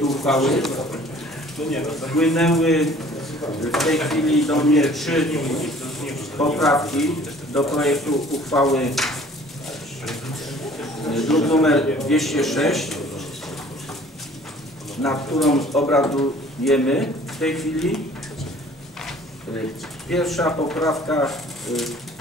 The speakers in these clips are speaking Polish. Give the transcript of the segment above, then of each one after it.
uchwały wpłynęły w tej chwili do mnie trzy poprawki do projektu uchwały y, druk numer 206 nad którą obradujemy w tej chwili. Y, Pierwsza poprawka y,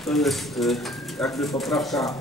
to jest y, jakby poprawka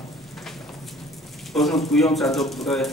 porządkująca, do której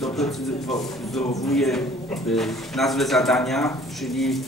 doprecyzowuje y, nazwę zadania, czyli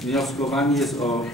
wnioskowanie jest o y,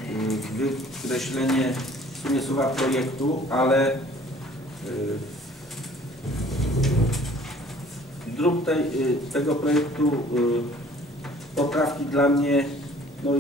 wykreślenie w sumie słowa projektu, ale y, druk tej, tego projektu poprawki dla mnie no,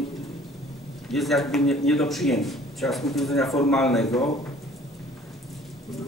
jest jakby nie, nie do przyjęcia z punktu widzenia formalnego,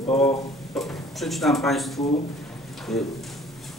bo przeczytam Państwu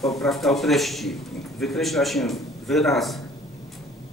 poprawka o treści. Wykreśla się wyraz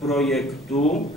projektu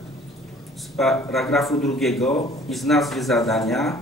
z paragrafu drugiego i z nazwy zadania,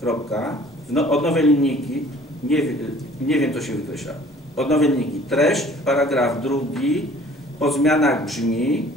kropka, no, od nowej linijki, nie, nie wiem, co się wykreśla, od nowej linijki, treść, paragraf drugi, po zmianach brzmi,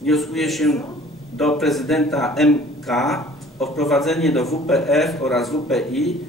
wnioskuje się do prezydenta MK o wprowadzenie do WPF oraz WPI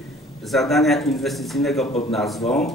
zadania inwestycyjnego pod nazwą,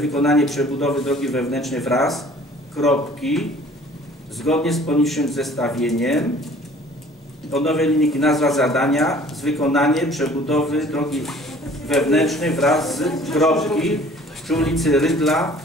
wykonanie przebudowy drogi wewnętrznej wraz, kropki, zgodnie z poniższym zestawieniem, od nowej linijki nazwa zadania z wykonanie przebudowy drogi wewnętrznej wraz z kropki przy ulicy Rydla,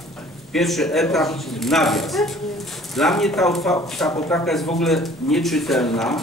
pierwszy etap, nawias. Dla mnie ta, ta poprawka jest w ogóle nieczytelna.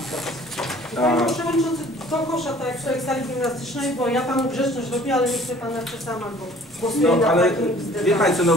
Panie Przewodniczący, do kosza, tak jak w swojej sali gimnastycznej, bo ja Panu grzeczność robię, ale nie chcę Pana przesama, bo głosuję no na ale takim wie. Państwo, no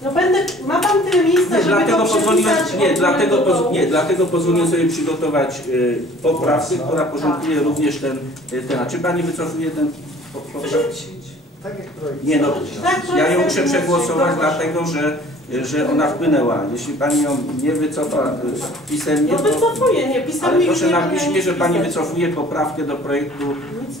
No będę, ma Pan tyle miejsca, Nie, żeby dlatego to pozwoliłem, nie, dlatego, poz, nie, dlatego pozwoliłem sobie przygotować y, poprawkę, która porządkuje również ten y, temat. Czy Pani wycofuje ten po- poprawkę? Wrzucić. Tak jak projekt. Nie no, Tak, ja ją muszę przegłosować dlatego, że, że ona wpłynęła. Jeśli Pani ją nie wycofa y, pisemnie, No to... wycofuję, nie, Ale pisemnie proszę już nie na piśmie, że Pani wycofuje poprawkę do projektu, Nic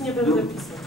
nie będę pisać.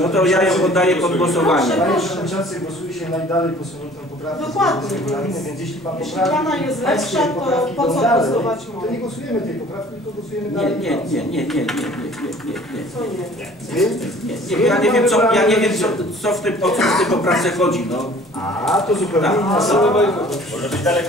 No to ja ją poddaję pod głosowanie. Panie Przewodniczący, głosuje się najdalej posuniętą poprawkę. Dokładnie. Więc jeśli pan poprawki, jest tak lepsza, to po co głosować? To nie głosujemy tej poprawki, tylko głosujemy dalej. Nie, nie, nie, nie, nie, nie, nie, nie. Co nie? Nie, nie, ja nie wiem, co, ja nie wiem co, w tym, o co tej poprawce chodzi. No. A, to zupełnie tak. inna sprawa. Może być daleko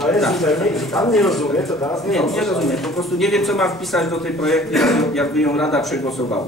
To jest tak. zupełnie, jeśli pan nie rozumie, to teraz nie Nie, nie rozumiem. Po prostu nie wiem, co ma wpisać do tej projektu, jakby ją Rada przegłosowała.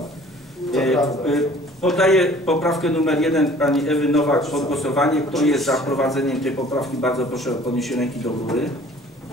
Podaję poprawkę numer jeden pani Ewy Nowak pod głosowanie. Kto jest za wprowadzeniem tej poprawki? Bardzo proszę o podniesienie ręki do góry.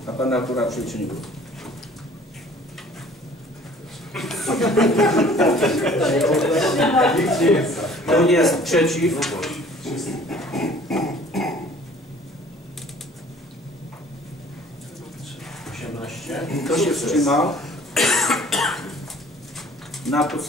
A pana Artura za. Kto jest przeciw? Kto się wstrzymał?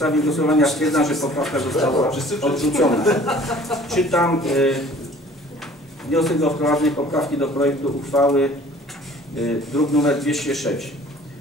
Podstawie głosowania stwierdzam, że poprawka została odrzucona. Czytam y, wniosek o wprowadzenie poprawki do projektu uchwały y, druk nr 206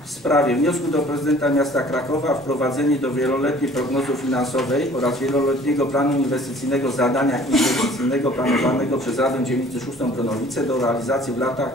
w sprawie wniosku do prezydenta miasta Krakowa o wprowadzenie do wieloletniej prognozy finansowej oraz wieloletniego planu inwestycyjnego zadania inwestycyjnego planowanego przez Radę Dzielnicy Szóstą Bronowice do realizacji w latach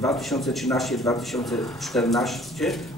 2013-2014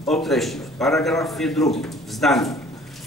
o treści. W paragrafie drugim w zdaniu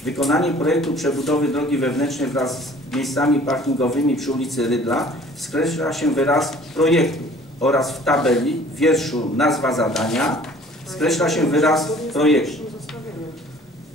Wykonanie projektu przebudowy drogi wewnętrznej wraz z miejscami parkingowymi przy ulicy Rydla skreśla się wyraz projektu oraz w tabeli w wierszu nazwa zadania skreśla się wyraz projektu.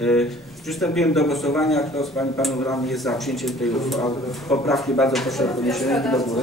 Y, Przystępujemy do głosowania. Kto z Pani Panów radnych jest za przyjęciem tej uchwały? poprawki? Bardzo proszę o podniesienie do góry.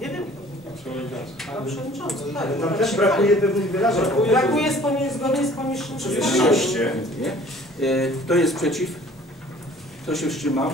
Nie wiem, kto to Pan Przewodniczący, tak. Ale tam też brakuje pewnych wyrazów. Brakuje z poni- zgodnie z poniższym zestawieniem. 13. Nie? Y, Kto jest przeciw? Kto się wstrzymał?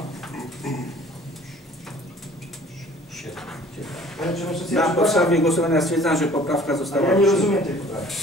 Panie Przewodniczący, ja Na przepraszam, podstawie głosowania stwierdzam, że poprawka ale została ja nie przyjęta. rozumiem tej poprawki.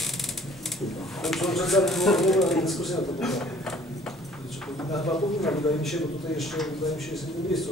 Panie Przewodniczący, ale na to pytanie. Znaczy, powinna, chyba powinna, wydaje mi się, bo tutaj jeszcze, wydaje mi się, jest w innym miejscu.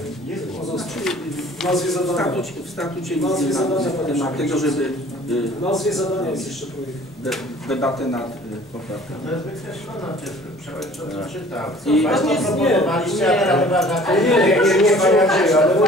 W nazwie W zadania. statucie, w statucie nic nie ma zadania, temat tego, żeby y, W nazwie zadania jest jeszcze projekt. de, debatę nad y, poprawką. To jest wykreślona też, przewodniczący czytał. I- Państwo Nie, proponowaliście, a teraz uważacie, Nie, nie, nie, nie, panie Andrzeju, ale o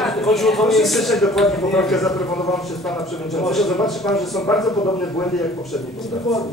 dokładnie poprawkę zaproponowaną przez pana przewodniczącego. Zobaczy pan, że są bardzo podobne błędy jak poprzednie poprawki.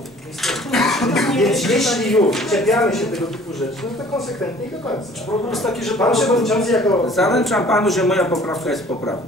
Więc jeśli już czepiamy się tego typu rzeczy, no to konsekwentnie i do końca. Problem jest taki, że Pan przewodniczący jako... Zaręczam panu, że moja poprawka jest poprawna.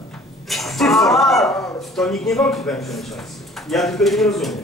To nikt nie wątpi, panie przewodniczący. Ja tylko jej nie rozumiem.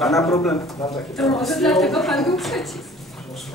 A na problem Mam takie To może dlatego pan był przeciw.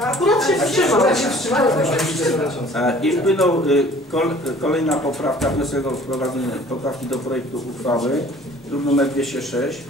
Akurat się wstrzymał. Ja się wstrzymałem, panie przewodniczący. E, I wpłynął y, kol, kolejna poprawka, wniosek o wprowadzenie poprawki do projektu uchwały, druk nr 206, y,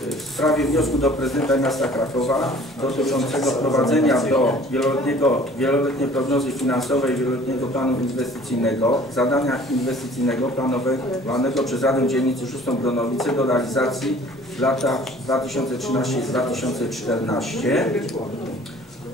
w sprawie wniosku do prezydenta miasta Krakowa dotyczącego wprowadzenia do wieloletniego, wieloletniej prognozy finansowej wieloletniego planu inwestycyjnego zadania inwestycyjnego planowego planego przez Radę Dzielnicy 6 Gronowice do realizacji w latach 2013-2014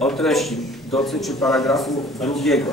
o treści dotyczy paragrafu drugiego.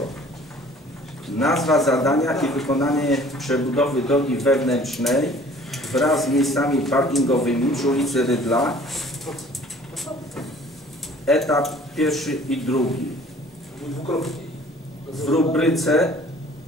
Nazwa zadania i wykonanie przebudowy drogi wewnętrznej wraz z miejscami parkingowymi przy ulicy Rydla. Etap pierwszy i drugi. W rubryce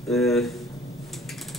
y,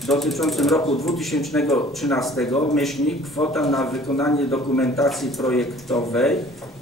dotyczącym roku 2013 myśli kwota na wykonanie dokumentacji projektowej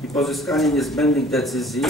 i pozyskanie niezbędnych decyzji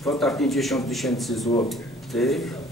kwota 50 tysięcy złotych.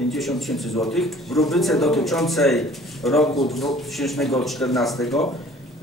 50 tysięcy złotych. W rubryce dotyczącej roku 2014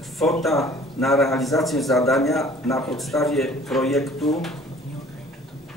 kwota na realizację zadania na podstawie projektu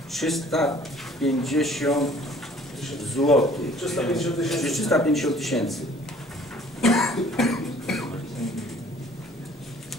350 złotych. 350 Czy tysięcy. 350 tysięcy.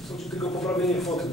Chodzi tylko poprawienie kwoty.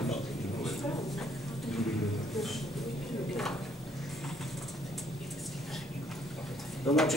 To znaczy,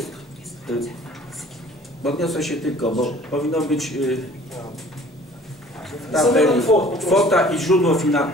y, odniosę się tylko, bo powinno być y, w tabeli kwota i źródło, finan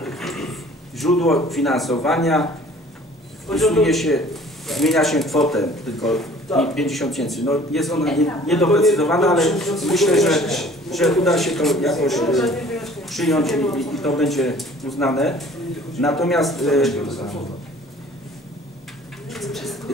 źródło finansowania. Wpisuje się, zmienia się kwotę tylko Tak. 50 tysięcy. No jest ona nie, niedoprecyzowana, ale myślę, że, że uda się to jakoś y, przyjąć i, i to będzie uznane. Natomiast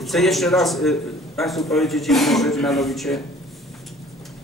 chcę jeszcze raz Państwu powiedzieć jedną rzecz, mianowicie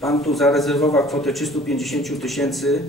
Pan tu zarezerwował kwotę 350 tysięcy.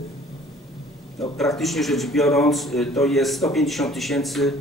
No, praktycznie rzecz biorąc, y, to jest 150 tysięcy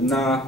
na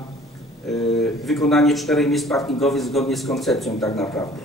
y, wykonanie czterech miejsc parkingowych zgodnie z koncepcją tak naprawdę.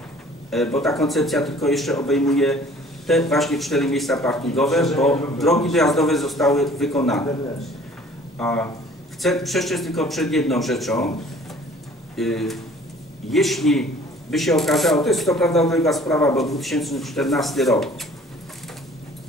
E, Bo ta koncepcja tylko jeszcze obejmuje te właśnie cztery miejsca parkingowe, bo drogi dojazdowe zostały wykonane. A chcę przestrzec tylko przed jedną rzeczą. Y, Jeśli by się okazało, to jest to prawda odległa sprawa, bo 2014 rok,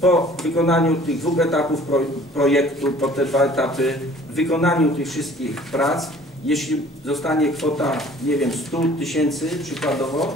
po wykonaniu tych dwóch etapów pro, projektu, po te dwa etapy, wykonaniu tych wszystkich prac, jeśli zostanie kwota, nie wiem, 100 tysięcy przykładowo,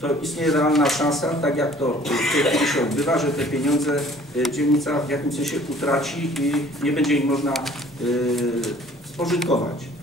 to istnieje realna szansa, tak jak to w tej chwili się odbywa, że te pieniądze y, dzielnica w jakimś sensie utraci i nie będzie ich można y, spożytkować.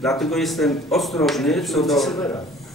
Dlatego jestem ostrożny co do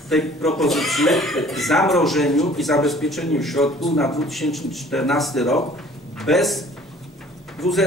tej propozycji zamrożeniu i zabezpieczeniu środków na 2014 rok bez wz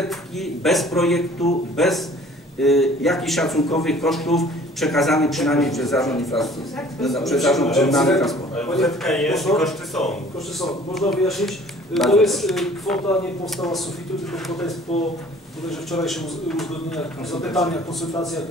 bez projektu, bez y, jakichś szacunkowych kosztów przekazanych przynajmniej przez Zarząd Infrastruktury, przez Zarząd Komunalny Transportu. WZK jest, Można- koszty są. Koszty są. Można wyjaśnić. Y, To jest y, kwota nie powstała z sufitu, tylko kwota jest po bodajże wczorajszym uz- uzgodnieniach, zapytaniach, konsultacjach y,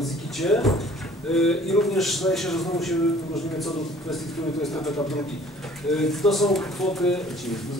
w Zikicie. Y, I również zdaje się, że znowu się wyróżnimy co do kwestii, której to jest ten etap drugi. Y, To są kwoty,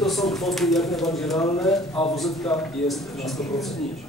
to są kwoty jak najbardziej realne, a WZK jest na 100%.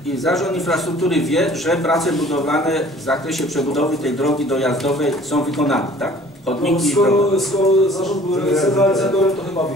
I Zarząd Infrastruktury wie, że prace budowlane w zakresie przebudowy tej drogi dojazdowej są wykonane, tak? No, Chodniki drogi. skoro, skoro zarząd był realizatorem, to chyba wie.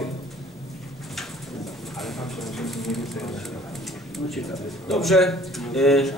Ale pan przewodniczący nie wie, co ja No. Dobrze. y,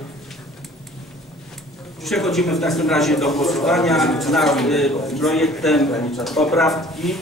Przechodzimy w takim razie do głosowania nad y, projektem poprawki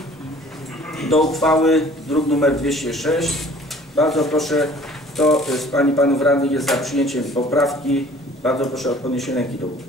do uchwały druk nr 206. Bardzo proszę Kto z Pani Panów Radnych jest za przyjęciem poprawki? Bardzo proszę o podniesienie ręki do góry.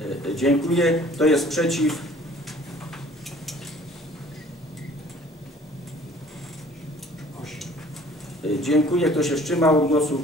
E, e, Dziękuję. Kto jest przeciw? Dziękuję. Kto się wstrzymał głosu?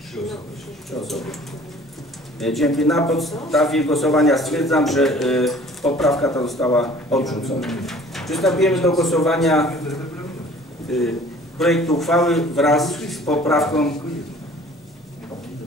Trzy osoby. E, Dziękuję. Na podstawie głosowania stwierdzam, że e, poprawka ta została odrzucona. Przystępujemy do głosowania y, projektu uchwały wraz z poprawką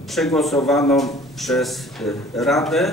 przegłosowaną przez Radę.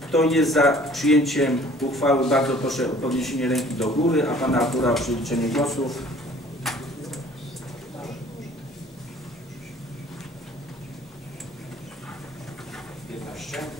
Kto jest za przyjęciem uchwały, bardzo proszę o podniesienie ręki do góry, a Pana Artura o przeliczenie głosów.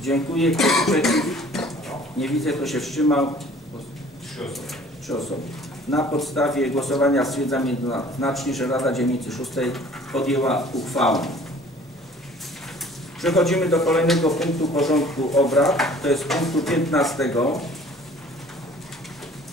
Dziękuję. Kto jest przeciw? Nie widzę, kto się wstrzymał. Trzy osoby. Na podstawie głosowania stwierdzam jednoznacznie, że Rada Dzielnicy Szóstej podjęła uchwałę. Przechodzimy do kolejnego punktu porządku obrad. To jest punktu 15.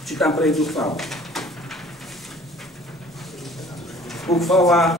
Czytam projekt uchwały. Uchwała